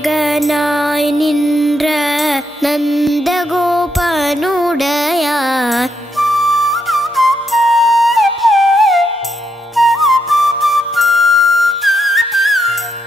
அழகனாய் நின்ற நந்தகோபனுடையார்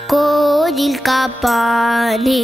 கோதில் காப்பானே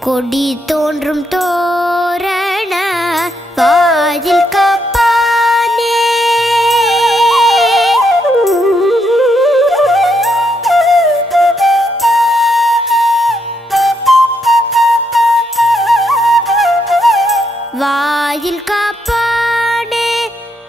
கொடி தோன்றும் தோரண வாயில் காப்பானே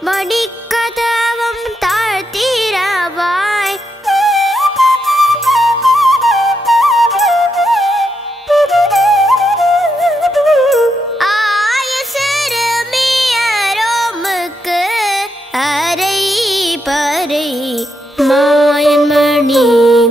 மணிக்கதவம் தாழ்த்திரவாய். ஆயசரமியரோமுக்கு அரை பறை மாயன் மணி.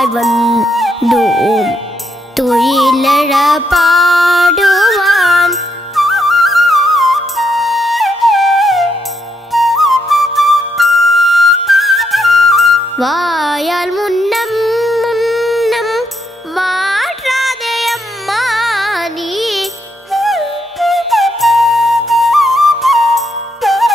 தோயுமாய் வந்தோம். துயிலழ பாடுவான். வாயால் முன்னம்